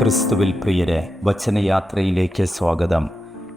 ക്രിസ്തുവിൽ പ്രിയരെ വചനയാത്രയിലേക്ക് സ്വാഗതം.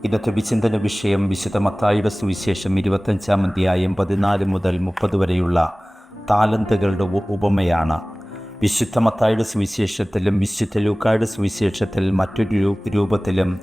ഇന്നത്തെ വിചിന്തന വിഷയം വിശുദ്ധ മത്തായിയുടെ സുവിശേഷം ഇരുപത്തഞ്ചാം അധ്യായം പതിനാല് മുതൽ മുപ്പത് വരെയുള്ള താലന്തുകളുടെ ഉപമയാണ്. വിശുദ്ധ മത്തായിയുടെ സുവിശേഷത്തിലും വിശുദ്ധ ലൂക്കായുടെ സുവിശേഷത്തിൽ മറ്റൊരു രൂപത്തിലും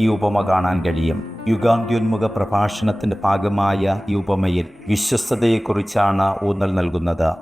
ഈ ഉപമ കാണാൻ കഴിയും. യുഗാന്ത്യോന്മുഖ പ്രഭാഷണത്തിന്റെ ഭാഗമായ ഈ ഉപമയിൽ വിശ്വസ്തതയെക്കുറിച്ചാണ് ഊന്നൽ നൽകുന്നത്.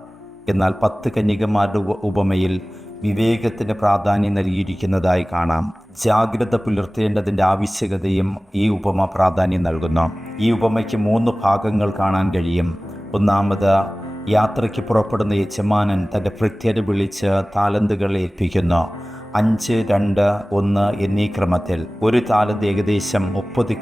എന്നാൽ പത്ത് കന്യകമാരുടെ ഉപമയിൽ വിവേകത്തിന് പ്രാധാന്യം നൽകിയിരിക്കുന്നതായി കാണാം. ജാഗ്രത പുലർത്തേണ്ടതിന്റെ ആവശ്യകതയും ഈ ഉപമ പ്രാധാന്യം നൽകുന്നു. ഈ ഉപമയ്ക്ക് മൂന്ന് ഭാഗങ്ങൾ കാണാൻ കഴിയും. ഒന്നാമത് യാത്രയ്ക്ക് പുറപ്പെടുന്ന യജമാനൻ തന്റെ ഭൃത്യരെ വിളിച്ച് താലന്തുകൾ ഏൽപ്പിക്കുന്നു. അഞ്ച് രണ്ട് ഒന്ന് എന്നീ ക്രമത്തിൽ. ഒരു താലന്ത് ഏകദേശം മുപ്പത്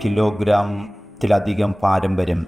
കിലോഗ്രാമത്തിലധികം ഭാരം വരും.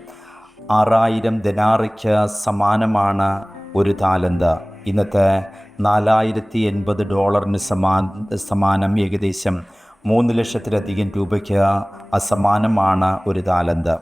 ആറായിരം ദിനാറയ്ക്ക് സമാനമാണ് ഒരു താലന്ത്. ഇന്നത്തെ നാലായിരത്തി എൺപത് ഡോളറിന് സമാ സമാനം ഏകദേശം മൂന്ന് ലക്ഷത്തിലധികം രൂപയ്ക്ക് അസമാനമാണ് ഒരു താലന്ത്.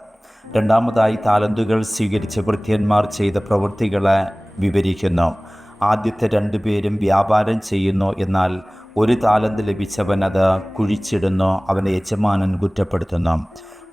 രണ്ടാമതായി താലന്തുകൾ സ്വീകരിച്ച ഭൃത്യന്മാർ ചെയ്ത പ്രവൃത്തികളെ വിവരിക്കുന്നു. ആദ്യത്തെ രണ്ടുപേരും വ്യാപാരം ചെയ്യുന്നു എന്നാൽ ഒരു താലന്ത് ലഭിച്ചവൻ അത് കുഴിച്ചിടുന്നു അവനെ യജമാനൻ കുറ്റപ്പെടുത്തുന്നു.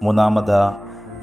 മൂന്നാമത്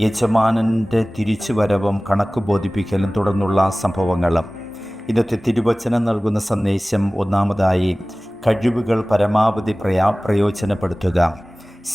യജമാനന്റെ തിരിച്ചുവരവും കണക്ക് ബോധിപ്പിക്കലും തുടർന്നുള്ള സംഭവങ്ങളും. ഇന്നത്തെ തിരുവചനം നൽകുന്ന സന്ദേശം ഒന്നാമതായി കഴിവുകൾ പരമാവധി പ്രയാ പ്രയോജനപ്പെടുത്തുക.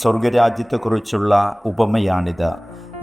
സ്വർഗരാജ്യത്തെക്കുറിച്ചുള്ള ഉപമയാണിത്.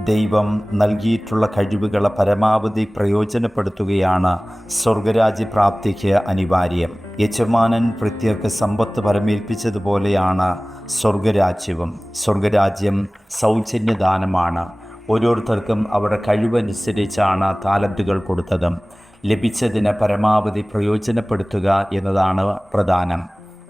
ദൈവം നൽകിയിട്ടുള്ള കഴിവുകളെ പരമാവധി പ്രയോജനപ്പെടുത്തുകയാണ് സ്വർഗരാജ്യ പ്രാപ്തിക്ക് അനിവാര്യം. യജമാനൻ പ്രത്യേക സമ്പത്ത് പരമേൽപ്പിച്ചതുപോലെയാണ് സ്വർഗരാജ്യവും. സ്വർഗരാജ്യം സൗജന്യദാനമാണ്. ഓരോരുത്തർക്കും അവരുടെ കഴിവനുസരിച്ചാണ് താലന്തുകൾ കൊടുത്തതും. ലഭിച്ചതിനെ പരമാവധി പ്രയോജനപ്പെടുത്തുക എന്നതാണ് പ്രധാനം.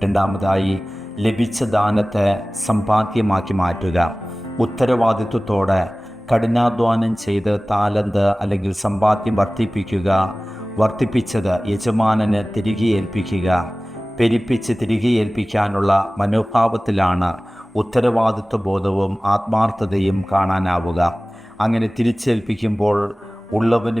രണ്ടാമതായി ലഭിച്ച ദാനത്തെ സമ്പാദ്യമാക്കി മാറ്റുക. ഉത്തരവാദിത്വത്തോടെ കഠിനാധ്വാനം ചെയ്ത് താലന്ത് അല്ലെങ്കിൽ സമ്പാദ്യം വർദ്ധിപ്പിക്കുക വർദ്ധിപ്പിച്ചത് യജമാനന് തിരികെ ഏൽപ്പിക്കുക പെരുപ്പിച്ച് തിരികെ ഏൽപ്പിക്കാനുള്ള മനോഭാവത്തിലാണ് ഉത്തരവാദിത്വ ബോധവും ആത്മാർത്ഥതയും കാണാനാവുക. അങ്ങനെ തിരിച്ചേൽപ്പിക്കുമ്പോൾ ഉള്ളവന്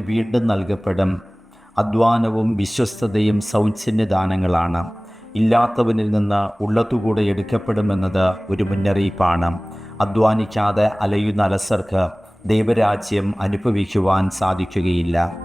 വീണ്ടും നൽകപ്പെടും. അധ്വാനവും വിശ്വസ്തതയും സൗജന്യദാനങ്ങളാണ്. ഇല്ലാത്തവനിൽ നിന്ന് ഉള്ളതുകൂടെ എടുക്കപ്പെടുമെന്നത് ഒരു മുന്നറിയിപ്പാണ്. അധ്വാനിക്കാതെ അലയുന്ന അലസർക്ക് ദൈവരാജ്യം അനുഭവിക്കുവാൻ സാധിക്കുകയില്ല.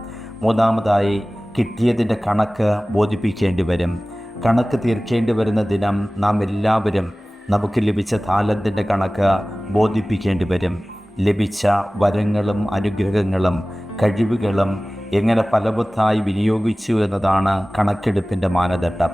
മൂന്നാമതായി കിട്ടിയതിന്റെ കണക്ക് ബോധിപ്പിക്കേണ്ടി വരും കണക്ക് തീർക്കേണ്ടി വരുന്ന ദിനം നാം എല്ലാവരും നമുക്ക് ലഭിച്ച താലത്തിന്റെ കണക്ക് ബോധിപ്പിക്കേണ്ടി വരും ലഭിച്ച വരങ്ങളും അനുഗ്രഹങ്ങളും കഴിവുകളും എങ്ങനെ ഫലവത്തായി വിനിയോഗിച്ചു എന്നതാണ് കണക്കെടുപ്പിന്റെ മാനദണ്ഡം.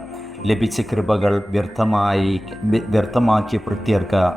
ലഭിച്ച കൃപകൾ വ്യർത്ഥമായി വ്യ- വ്യർത്ഥമാക്കിയ കൃത്യർക്ക്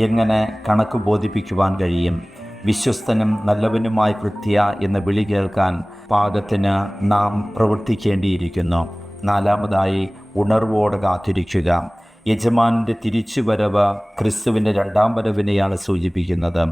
എങ്ങനെ കണക്ക് ബോധിപ്പിക്കുവാൻ കഴിയും? വിശ്വസ്തനും നല്ലവനുമായ കൃത്യ എന്ന വിളി കേൾക്കാൻ പാകത്തിന് നാം പ്രവർത്തിക്കേണ്ടിയിരിക്കുന്നു. നാലാമതായി ഉണർവോടെ കാത്തിരിക്കുക. യജമാനന്റെ തിരിച്ചുവരവ് ക്രിസ്തുവിന്റെ രണ്ടാം വരവിനെയാണ് സൂചിപ്പിക്കുന്നത്.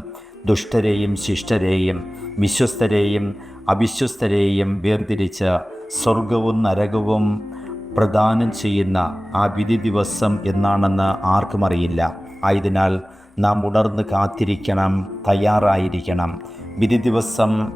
ദുഷ്ടരെയും ശിഷ്ടരെയും വിശ്വസ്തരെയും അവിശ്വസ്തരെയും വേർതിരിച്ച് സ്വർഗവും നരകവും പ്രദാനം ചെയ്യുന്ന ആ വിധി ദിവസം എന്നാണെന്ന് ആർക്കും അറിയില്ല. ആയതിനാൽ നാം ഉണർന്ന് കാത്തിരിക്കണം തയ്യാറായിരിക്കണം. വിധി ദിവസം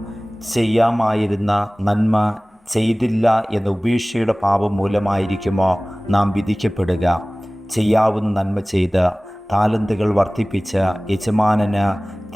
ചെയ്യാമായിരുന്ന നന്മ ചെയ്തില്ല എന്ന ഉപേക്ഷയുടെ പാപം മൂലമായിരിക്കുമോ നാം വിധിക്കപ്പെടുക? ചെയ്യാവുന്ന നന്മ ചെയ്ത് താലന്തുകൾ വർദ്ധിപ്പിച്ച് യജമാനന്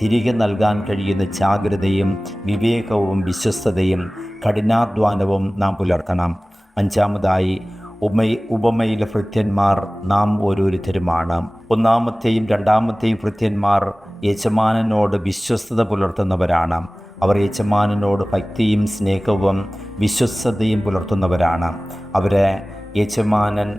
തിരികെ നൽകാൻ കഴിയുന്ന ജാഗ്രതയും വിവേകവും വിശ്വസ്തതയും കഠിനാധ്വാനവും നാം പുലർത്തണം. അഞ്ചാമതായി ഉപമ ഉപമയിലെ ഭൃത്യന്മാർ നാം ഓരോരുത്തരുമാണ്. ഒന്നാമത്തെയും രണ്ടാമത്തെയും ഭൃത്യന്മാർ യജമാനനോട് വിശ്വസ്തത പുലർത്തുന്നവരാണ്. അവർ യജമാനനോട് ഭക്തിയും സ്നേഹവും വിശ്വസ്തതയും പുലർത്തുന്നവരാണ്. അവരെ യജമാനൻ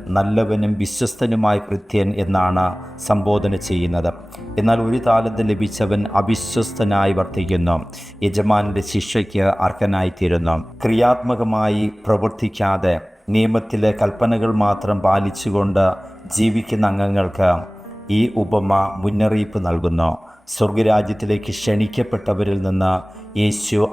നല്ലവനും വിശ്വസ്തനുമായ കൃത്യൻ എന്നാണ് സംബോധന ചെയ്യുന്നത്. എന്നാൽ ഒരു താലത്ത് ലഭിച്ചവൻ അവിശ്വസ്തനായി വർത്തിക്കുന്നു. യജമാനന്റെ ശിക്ഷയ്ക്ക് അർഹനായിത്തീരുന്നു. ക്രിയാത്മകമായി പ്രവർത്തിക്കാതെ നിയമത്തിലെ കൽപ്പനകൾ മാത്രം പാലിച്ചുകൊണ്ട് ജീവിക്കുന്ന അംഗങ്ങൾക്ക് ഈ ഉപമ മുന്നറിയിപ്പ് നൽകുന്നു. സ്വർഗരാജ്യത്തിലേക്ക് ക്ഷണിക്കപ്പെട്ടവരിൽ നിന്ന് യേശു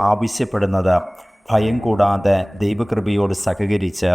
ആവശ്യപ്പെടുന്നത് ഭയം കൂടാതെ ദൈവകൃപയോട് സഹകരിച്ച്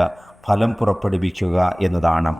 ഫലം പുറപ്പെടുവിക്കുക എന്നതാണ്.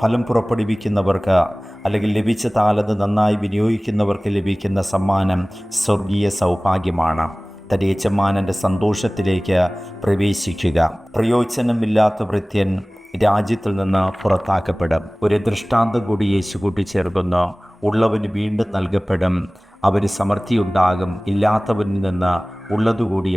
ഫലം പുറപ്പെടുവിക്കുന്നവർക്ക് അല്ലെങ്കിൽ ലഭിച്ച താലത് നന്നായി വിനിയോഗിക്കുന്നവർക്ക് ലഭിക്കുന്ന സമ്മാനം സ്വർഗീയ സൗഭാഗ്യമാണ്. തന്റെ യജമാനന്റെ സന്തോഷത്തിലേക്ക് പ്രവേശിക്കുക. പ്രയോജനമില്ലാത്ത വൃത്യൻ രാജ്യത്തിൽ നിന്ന് പുറത്താക്കപ്പെടും. ഒരു ദൃഷ്ടാന്തം കൂടി യേശു കൂട്ടിച്ചേർക്കുന്നു ഉള്ളവന് വീണ്ടും നൽകപ്പെടും. അവന് സമൃദ്ധിയുണ്ടാകും. ഇല്ലാത്തവനിൽ നിന്ന് ഉള്ളതുകൂടി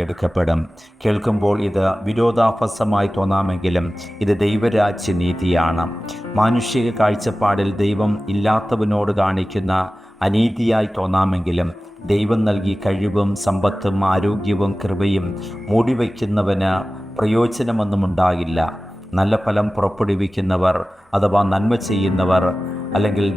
എടുക്കപ്പെടും. കേൾക്കുമ്പോൾ ഇത് വിരോധാഭാസമായി തോന്നാമെങ്കിലും ഇത് ദൈവരാജ്യ നീതിയാണ്. മാനുഷിക കാഴ്ചപ്പാടിൽ ദൈവം ഇല്ലാത്തവനോട് കാണിക്കുന്ന അനീതിയായി തോന്നാമെങ്കിലും ദൈവം നൽകി കഴിവും സമ്പത്തും ആരോഗ്യവും കൃപയും മൂടിവയ്ക്കുന്നവന് പ്രയോജനമൊന്നും ഉണ്ടാകില്ല. നല്ല ഫലം പുറപ്പെടുവിക്കുന്നവർ അഥവാ നന്മ ചെയ്യുന്നവർ അല്ലെങ്കിൽ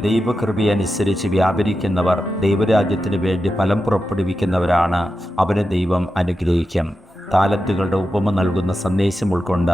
ദൈവകൃപയനുസരിച്ച് വ്യാപരിക്കുന്നവർ ദൈവരാജ്യത്തിന് വേണ്ടി ഫലം പുറപ്പെടുവിക്കുന്നവരാണ് അവരെ ദൈവം അനുഗ്രഹിക്കും. താലന്തുകളുടെ ഉപമ നൽകുന്ന സന്ദേശം ഉൾക്കൊണ്ട്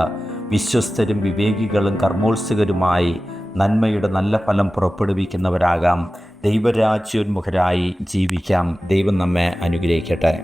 വിശ്വസ്തരും വിവേകികളും കർമ്മോത്സുകരുമായി നന്മയുടെ നല്ല ഫലം പുറപ്പെടുവിക്കുന്നവരാകാം. ദൈവരാജ്യോന്മുഖരായി ജീവിക്കാം. ദൈവം നമ്മെ അനുഗ്രഹിക്കട്ടെ.